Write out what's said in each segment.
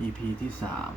EP ที่สาม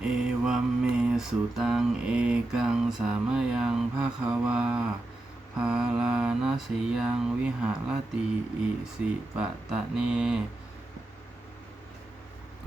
เอวัมเมสุตัง เอกังสามยังภาควา ภาลานาสยังวิหารติอิสิปะตะเน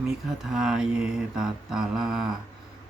มิคทาเยตัตตาลา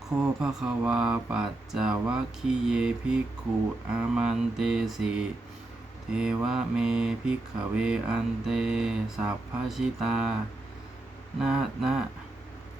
โคภะคะวาปัจจาวัคคีเยภิกขุอามันเตสิเทวะเมภิกขเวอันเตสัพพชิตา นานะ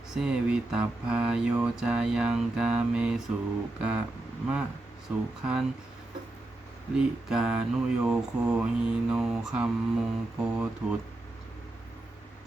เสวิตัพาโยจายังกาเมสุกะมะสุขันลิกานุโยโคฮิโนคัมโมโพถุต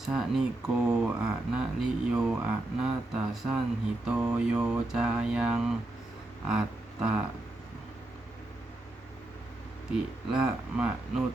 ชะนิโกอะนะลิโยอะนาตาสั้นหิโตโยจายังอัตตะกิละมะนุต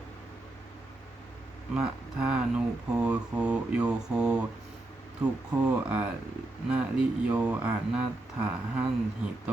มะทานุโพโคโยโค ทุกโคอะนะลิโยอะนาถาหันหิโต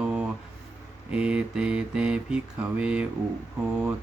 เอเตเตภิกขเวอุโพ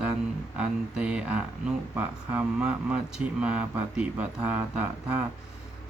ตันอันเตอะนุปะคัมมะมัชชิมาปฏิปทาตะทา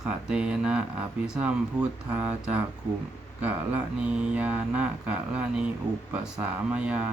ขะเตนะอภิสัมพุทธาจากขุมกะละนียานะกะละนีอุปสามยา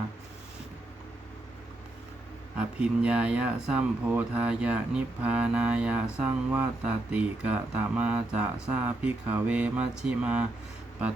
อภิญญายะสัมโพธายะนิพพานายะสังวัตติกะตมาจะสาภิกขเวมัชชิมา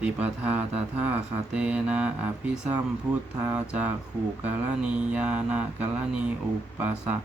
ฏิปทาตถาคเตนะอภิสัมพุทธาจากขู่กาลนียานะกาลนีอุปสะ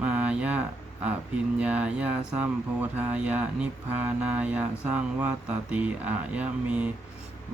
มายะอภิญญายะสัมโพธายะนิพพานายะสร้างวัตติอายะเม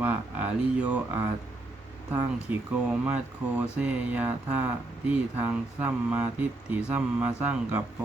วะอาริโยอาทั้งขิโกมัดโคเซยะท่าที่ทางสัมมาทิฏฐิสัมมาสร้างกับโพ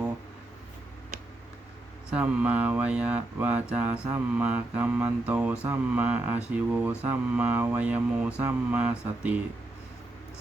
สัมมาวายาวาจา สัมมากัมมันโต สัมมาอาชิโว สัมมาวายโม สัมมาสติ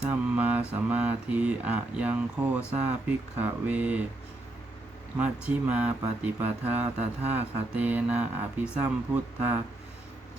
สัมมาสมาธิอะยังโคซาภิกขเว มัชชิมาปฏิปทาตถาคเตนะอภิสัมพุทธา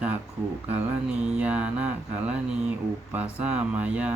จากขุกาลนียานะกาลนีอุปสามายา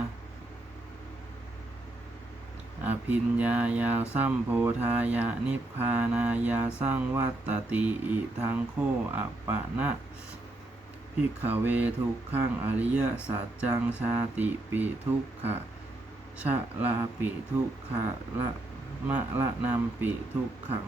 อภิญญายาสัมโพธายะนิพพานายาสร้างวัตติอิทังโคอัปปะนะพิกขเวทุกขังอริยสัจจังชาติปิทุกขะชะลาปิทุกขะละมะละนำปิทุกขัง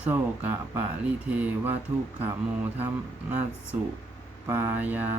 โสกะปะลิเทวะทุกขะโมทัมนัสสุปายา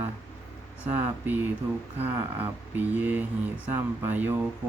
ซาปีทุกขาอัปปิเยหิสัมปโยโค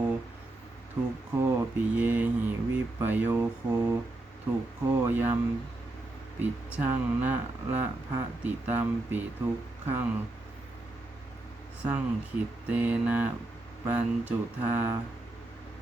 ทุกโคปิเยหิวิปโยโค ทุกโคยัมปิดช่างนะละพะติตัมปิทุกขัง สั่งขิตเตนะปัญจุธา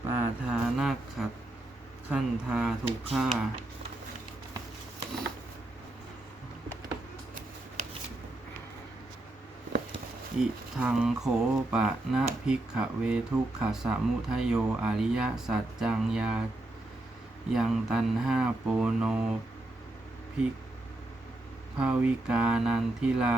ปาทานาขัดขันธาทุกขา อิทังโขปะนะภิกขเวทุกขสมุทโยอริยสัจจังยายังตันห้าโปโนภิกภาวิกานันทิลา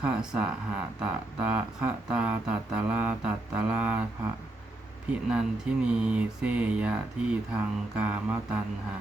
ขะสหาตะตาขะตาตัตตะลาตัตตะลาภะพินันทินีเสยะที่ทางกามตันหา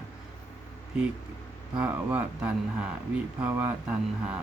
ภิกภวะตันหาวิภวะตันหา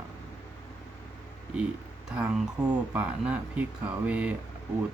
อิ ทางโคปะนะพิกขเว อุด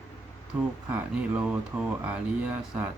ทุกขะนิโรโทอริยสัจ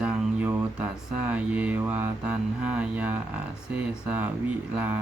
จังโยตัสสาเยวาตันหายาอาเซสาวิลา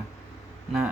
นะ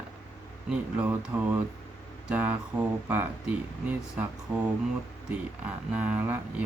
นิโรโทจาโคปะติ นิสักโคมุตติอนาละโย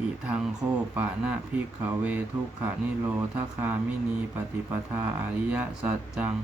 อิทังโคปะนะพิกขเวทุกขะนิโรธคามินีปฏิปทาอริยสัจจัง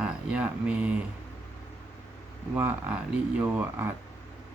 อายะเม ว่าอาริโยอัต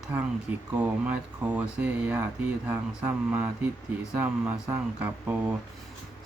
ทั้งขิโกมัดโคเซยะที่ทางสัมมาทิฏฐิสัมมาสังกัปโป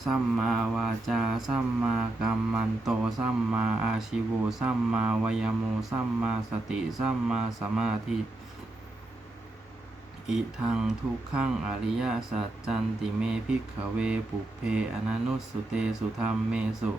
สัมมาวาจาสัมมากัมมันโตสัมมาอาชิวสัมมาวายโมสัมมาสติสัมมาสมาธิอิทังทุกขังอริยสัจจันติเมพิกขเวปุเพอนันุสุเตสุธรรมเมสุ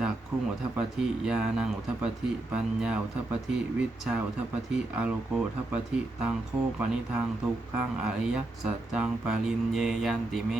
จักขุงอุทปฏิญาณังอุทปฏิปัญญาอุทปฏิวิชาอุทปฏิอโลโกอุทปฏิตังโคปนิทังทุกขังอริยสัจจังปารินเยยันติเม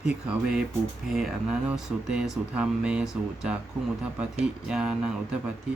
พิกเวปุเพอนันโนสุเตสุธรรมเมสุจักขุงอุทปฏิญาณังอุทปฏิ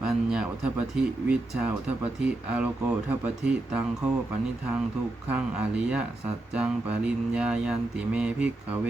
ปัญญาอุทปฏิวิชาอุทปฏิอโลโกอุทปฏิตังโคปนิทังทุกขังอริยสัจจังปารินญายันติเมพิกเว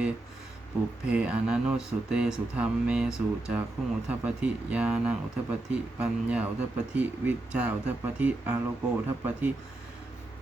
ปุเพอนันโนสุเตสุธรรมเมสุจากขุงอุทปฏิญาณังอุทปฏิปัญญาอุทปฏิวิชชาอุทปฏิอาโลโกอุทปฏิ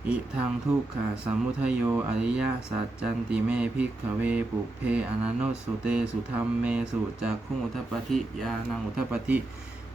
อิทังทุกขาสมมุทโยอริยสัจจันติเมพิกขเวปุเพอนันโนสุเตสุธรรมเมสุจากขุงอุทปฏิญาณังอุทปฏิ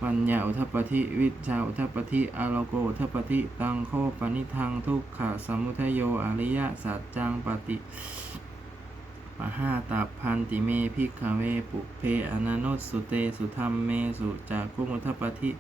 ปัญญาอุทปฏิวิชชาอุทปฏิอาโลโกอุทปฏิตังโคปนิทังทุกขาสมุทโยอริยสัจจังปฏิ ปะห้าตับพันติเมพิกขเวปุเพอนันโนสุเตสุธรรมเมสุจากกุมุทปฏิ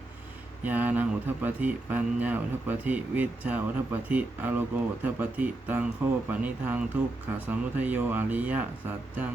ญาณังอุทปฏิปัญญาอุทปฏิวิชาอุทปฏิอโลโกอุทปฏิตังโคปนิทังทุกขสมุทโยอริยสัจจัง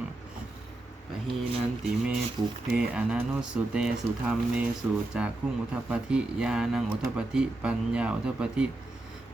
ปะหีนันติเมปุเพอนันโนสุเตสุธรรมเมสุจากกุมุทปฏิญาณังอุทปฏิปัญญาอุทปฏิ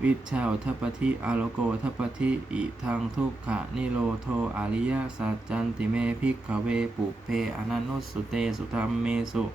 วิชชาอุทปฏิอาโลโกอุทปฏิอิทังทุกขะนิโรโทอริยสัจจันติเมพิกขเวปุเพอนันโนสุเตสุธรรมเมสุ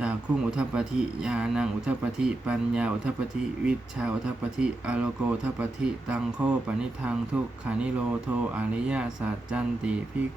จากคุ้งอุทปฏิญาณังอุทปฏิปัญญาอุทปฏิวิชชาอุทปฏิอาโลโกอุทปฏิตังโคปนิทังทุกขานิโรโทอริยสัจจันติพิก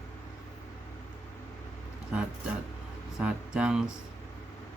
สัจจัสัจจัง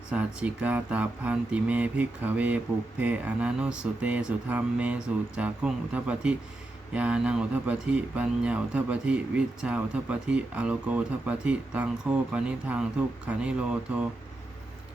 สัจิกาตาพันติเมพิกขเวปุเพอนันโนสุเตสุธรรมเมสุจากขุงอุทปฏิญาณังอุทปฏิปัญญาอุทปฏิวิชาอุทปฏิอโลโกอุทปฏิตังโคปนิทังทุกขานิโรโท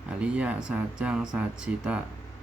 อริยสัจจังสัจฉิตะ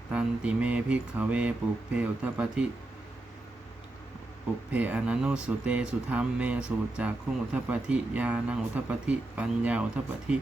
ตันติเมพิกขเวปุเพอุทปฏิปุเพอนันโนสุเตสุธรรมเมสุจากขุงอุทปฏิญาณังอุทปฏิปัญญาอุทปฏิ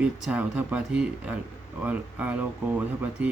วิชชาอุทปฏิ อาโลโกทัปฏิ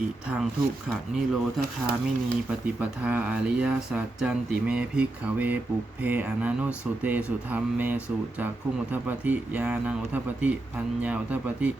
อิทางทุกขะนิโรธคามินีปฏิปทาอริยสัจจันติเมพิกขเวปุเพอนันโนสุเตสุธรรมเมสุจากคุงอุทปฏิญาณังอุทปฏิพัญญาอุทปฏิ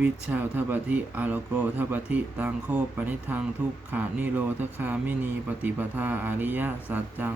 วิชาอุทปฏิอาโลโกอุทปฏิตังโคปนิทังทุกขะนิโรธคามินีปฏิปทาอริยสัจจัง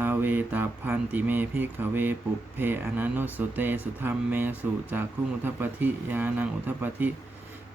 าเวตาพันติเมพิกขเวปุเพอนันโนสุเตสุธรรมเมสุจากขุงอุทปฏิญาณังอุทปฏิ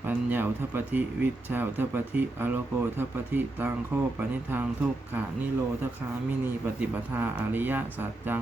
ปัญญาอุทปฏิวิชาอุทปฏิอโลโกอุทปฏิตังโคปนิทังทุกขานิโรธคามินีปฏิปทาอริยสัจจัง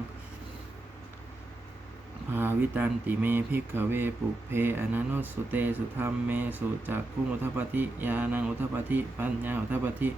ภาวิตันติเมพิกขเวปุเพอนันโนสุเตสุธรรมเมสุจากขุงอุทปฏิญาณังอุทปฏิปัญญาอุทปฏิ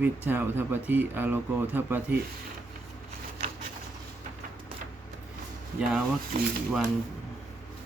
วิชาอุทปฏิอโลโกอุทปฏิ ยาวกีวัน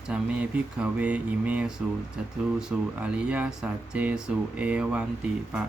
จะเมพิกเวอิเมสุจตุสุอริยสัจเจสุเอวันติปะ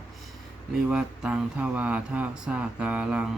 ลิวัตตังทวาทาสากาลัง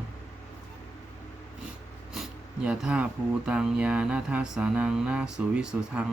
ยะธาภูตังยานาทัสานังนาสุวิสุทัง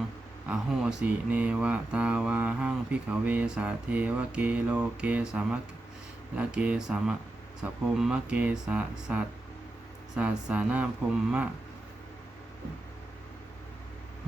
อโหสิเนวะตาวาหังพิกเวสาเทวเกโลเกสามะละเกสามะสะพมมะเกสะสัตสัสานาพมมะ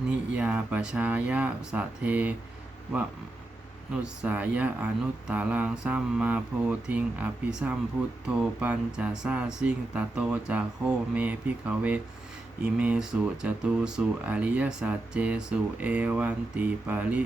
นิยาปชายะสะเทวะนุสายะอนุตตาลังสัมมาโพธิงอภิสัมพุทโธปัญจซาสิงตโตจาโคเมพิกเว อิเมสุจตุสุอริยสัจเจสุเอวันติปาริ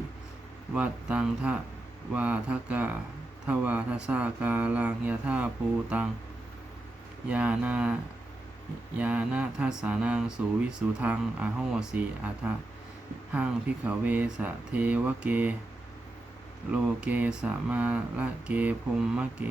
วัตตังทะวาทกะทวาทสากาลังยะธาภูตัง ยานา ยานาทัสานังสุวิสุทังอโหวสีอาทะหังพิขเวสะเทวเก โลเกสะมาละเกพมมะเก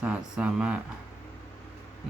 สัสสะมะ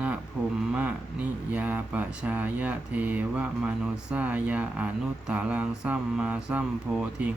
นะพมมะนิยาปชายะเทวมโนสายาอนุตตาลังสัมมาสัมโพธิง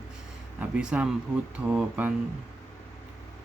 อภิสัมพุทโธปัญ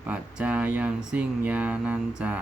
ปัจจายันสิ่งยานันจะ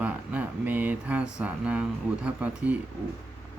ปะนะเมทัสสะนัง อุทปฏิอุ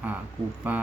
อากุปา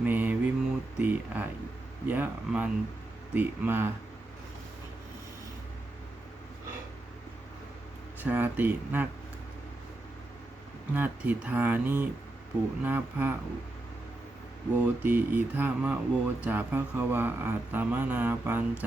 เมวิมุตติอายะมันติมา ชาตินักนัตถิธานิปุนาภะโวติอิทามะโวจาภะควาอัตตมนาปัญจ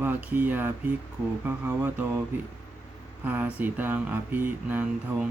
วาคิยาภิกขุภะควโตภิ ภาสิตังอภินันทง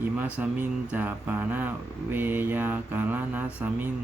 อิมาสมินจาปานาเวยากาลนัสมิน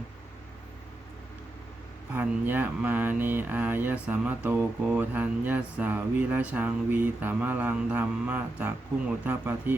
พันยะมาเนอายะสมะโตโกทันยัสาวิรชังวีตามะลังธรรมะจากคุมุทปฏิ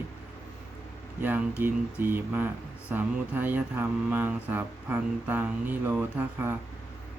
ยังกินจีมะสามุทัยธรรมมังสัพพันตังนิโรธคา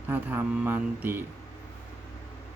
ถ้าธรรมมันติ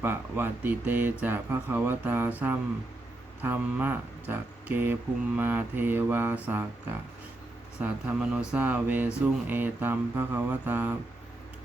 ปะวัติเตจะภะควตาซัม ธรรมะจากเกภุมมาเทวาสากะสัทธมโนซาเวสุงเอตัมภะคะวตา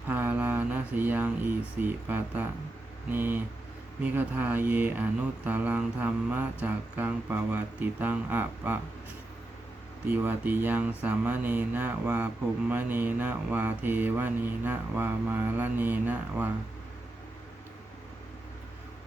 พาลานาสยังอีสิปาตะเนมิคทาเยอนุตตรังธรรมะจากกังปวัตติตังอะปะติวติยังสามเณนะวาภุมมะเนนะวาเทวเนนะวามาลเนนะวา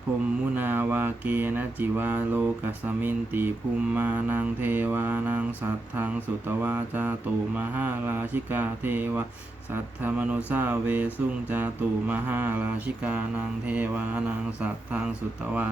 ภุมมุนาวาเกนะจิวาโลกัสมินติภุมมานังเทวานังสัทธังสุตวาจาตุมหาราชิกาเทวาสัทธมโนสาเวสุงจาตุมหาราชิกานังเทวานังสัทธังสุตวา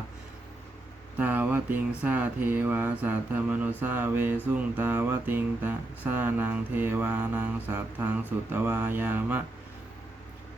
ตาวติงสาเทวาสัทธมโนสาเวสุงตาวติงตะสานังเทวานังสัทธังสุตวายามะ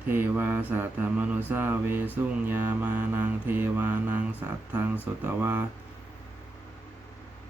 เทวาสัทธมโนสาเวสุงยามานังเทวานังสัทธังสุตวา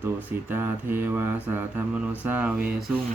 ตุสิตาเทวาสัทธมโนสาเวสุง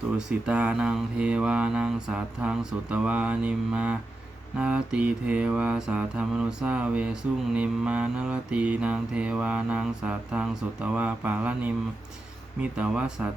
ตุสิตานังเทวานังสัทธังสุตวานิมมานาลตีเทวาสัทธมนุสาเวสุงนิมมานาลตีนางเทวานังสัทธังสุตวาปาลนิมมิตวสัต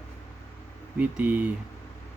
วิตี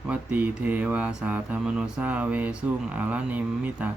วตีเทวาสัทธมนุสาเวสุงอาลนิมมิตา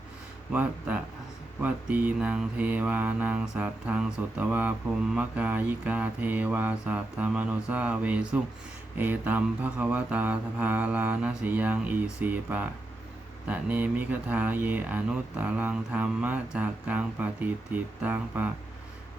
วตะวตีนางเทวานังสัทธังสุตวาพรมกายิกาเทวาสัทธมนุสาเวสุงเอตัมภะควตาทภาลานสิยังอีสีปะตะเนมิคทาเยอนุตตรังธรรมะจากกังปฏิติตังปะ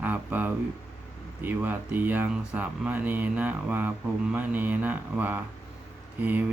อาปวิติวติยังสัมมะเนนะวาภุมมะเนนะวา เทเว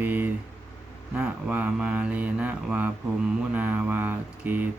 นะวามาเลนะวาภุมมุนาวาเกต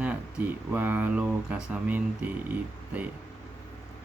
นะจิวาโลกัสสมินติอิเต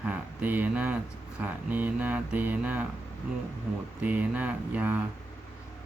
หะเตนะขะเนนะเตนะมุหูเตนะยา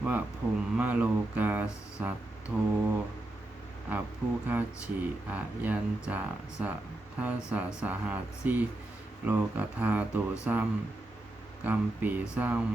วะภุมมะโลกาสัตโทอัพพุคาชิอายันจะสะทัสสะสหัสสีโลกธาตุซัมกัมปีซัม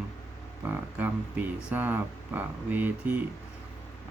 ปะกัมปีซาปะเวทิ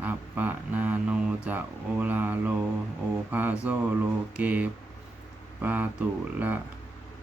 อัปปะนาโนจะโอลาโล โอภาโซโลเกปาตุละ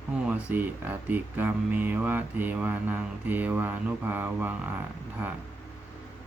โหสิอติกรรมเมวะเทวานังเทวานุภาวังอาทะ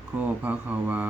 โคภะควา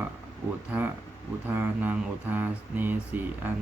อุทะอุทานังอุทาเนสีอัญ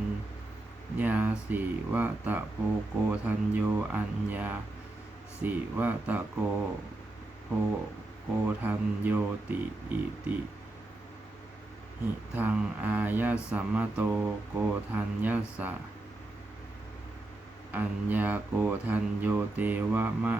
ญาสีวะตะโพโกทันโยอัญญาสีวะตะโกโพ โกธันโยติอิติหิทังอายะสัมมโตโกทันญาสะอัญญาโกทันโยเตวะมะ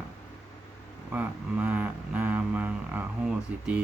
วะมานามังอโหสิติ